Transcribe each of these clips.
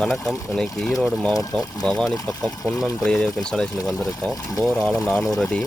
வணக்கம். இன்றைக்கி ஈரோடு மாவட்டம் பவானி பக்கம் பொன்னன் ஏரியாவுக்கு இன்ஸ்டாலேஷனுக்கு வந்திருக்கோம். போர் ஆழம் நானூறு அடி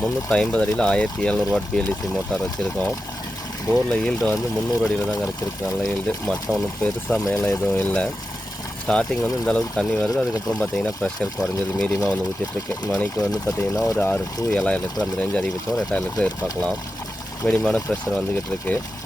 முந்நூற்றி ஐம்பது அடியில் ஆயிரத்தி எழுநூறு வாட் பிஎல்இசி மோட்டார் வச்சுருக்கோம். போரில் ஈல்டு வந்து முந்நூறு அடியில் தான் கிடச்சிருக்கு நல்ல ஈல்டு மற்ற ஒன்றும் பெருசாக மேலே எதுவும் இல்லை. ஸ்டார்டிங் வந்து இந்த அளவுக்கு தண்ணி வருது. அதுக்கப்புறம் பார்த்தீங்கன்னா ப்ரெஷர் குறைஞ்சது. மீடியமாக வந்து ஊற்றிட்டுருக்கு மணிக்கு வந்து பார்த்தீங்கன்னா ஒரு ஆறு டூ ஏழாயிரம் லிட்டர் அந்த ரேஞ்ச் அதிகபட்சம் ஒரு எட்டாயிரம் லிட்டர் எதிர்பார்க்கலாம். மீடியமான ப்ரெஷர் வந்துக்கிட்டு இருக்குது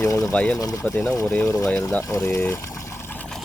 இவங்களது வயல் வந்து பார்த்திங்கன்னா ஒரே ஒரு வயல் தான் ஒரு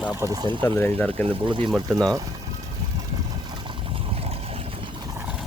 நாற்பது சென்ட் அந்த ரேஞ்ச் தான் இருக்குது இந்த புழுதி மட்டும்தான்.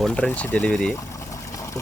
ஒன்றரை இன்ச்சு டெலிவரி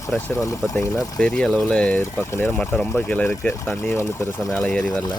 ப்ரெஷர் வந்து பார்த்திங்கன்னா பெரிய அளவில் எதிர்பார்க்க நேரம் மட்டம் ரொம்ப கீழே இருக்குது தண்ணியும் வந்து பெருசாக மேலே ஏறி வரல.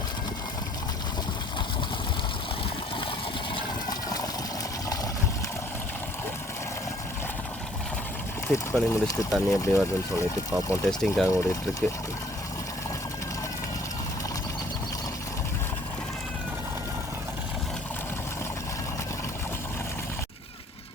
ஃபிட் பண்ணி முடிச்சுட்டு தண்ணி எப்படி வருதுன்னு சொல்லிட்டு பார்ப்போம் டெஸ்டிங்காக ஓடிட்டுருக்கு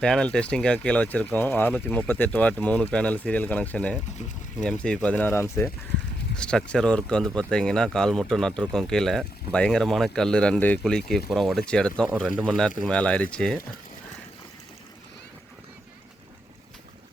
பேனல் டெஸ்டிங்காக கீழே வச்சுருக்கோம். அறுநூற்றி முப்பத்தெட்டு வாட் மூணு பேனல் சீரியல் கனெக்ஷனு எம்சிவி பதினாறு ஆம்ஸு ஸ்ட்ரக்சர் ஒர்க் வந்து பார்த்தீங்கன்னா கால் மட்டும் நட்டுருக்கோம் கீழே. பயங்கரமான கல் ரெண்டு குழிக்கு பூரா உடச்சி எடுத்தோம். ஒரு ரெண்டு மணி நேரத்துக்கு மேலே ஆயிடுச்சு.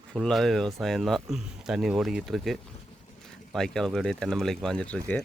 ஃபுல்லாகவே விவசாயம் தான். தண்ணி ஓடிக்கிட்டு இருக்கு. வாய்க்கால் போய் அப்படியே தென்னம்பிள்ளைக்கு பாஞ்சிட்ருக்கு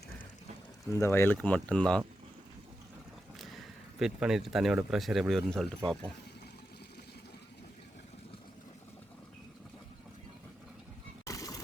இந்த வயலுக்கு மட்டும்தான். ஃபிட் பண்ணிவிட்டு தண்ணியோட ப்ரெஷர் எப்படி வருதுன்னு சொல்லிட்டு பார்ப்போம்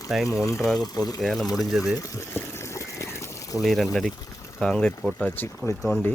டைம் ஒன்றாக போது வேலை முடிஞ்சது. குழி ரெண்டடி காங்கிரீட் போட்டாச்சு குழி தோண்டி.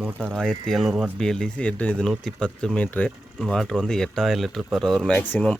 மோட்டார் ஆயிரத்தி எழுநூறு வாட் பிஎல்டிசி எட்டு இது நூற்றி பத்து மீட்ரு. வாட்ரு வந்து எட்டாயிரம் litre per hour maximum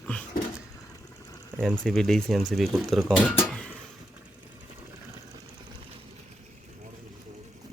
MCB DC MCB கொடுத்துருக்கோம்.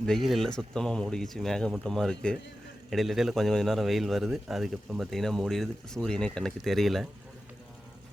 வெயில் இல்லை சுத்தமாக மூடிக்கிச்சு மேகமூட்டமாக இருக்குது இடையில இடையில கொஞ்சம் கொஞ்சம் நேரம் வெயில் வருது. அதுக்கப்புறம் பார்த்திங்கன்னா மூடிடுது. சூரியனே கண்ணுக்கு தெரியல.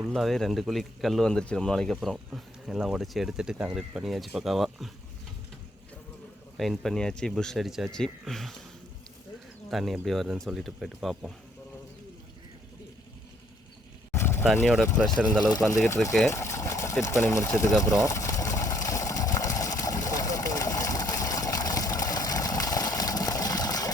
ஃபுல்லாகவே ரெண்டு குழி கல் வந்துருச்சு ரொம்ப நாளைக்கு அப்புறம். எல்லாம் உடச்சி எடுத்துகிட்டு காங்கிரீட் பண்ணியாச்சு பக்காவாக பெயிண்ட் பண்ணியாச்சு புஷ் அடித்தாச்சு தண்ணி எப்படி வருதுன்னு சொல்லிட்டு போயிட்டு பார்ப்போம். தண்ணியோட ப்ரெஷர் இந்த அளவுக்கு வந்துக்கிட்டு இருக்கு. ஃபிட் பண்ணி முடிச்சதுக்கப்புறம்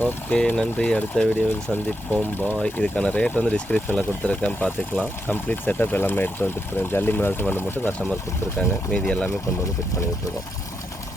ஓகே நன்றி. அடுத்த வீடியோவில் சந்திப்போம். பாய். இதுக்கான ரேட் வந்து டிஸ்கிரிப்ஷனில் கொடுத்துருக்கேன். பார்த்துக்கலாம். கம்ப்ளீட் செட்டப் எல்லாமே எடுத்து வந்துருக்கேன் ஜல்லி மினாசி மட்டும் மட்டும் கஸ்டமர் கொடுத்துருக்காங்க. மீதி எல்லாமே கொண்டு வந்து ஃபிட் பண்ணி விட்ருக்கோம்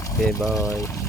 ஓகே பாய்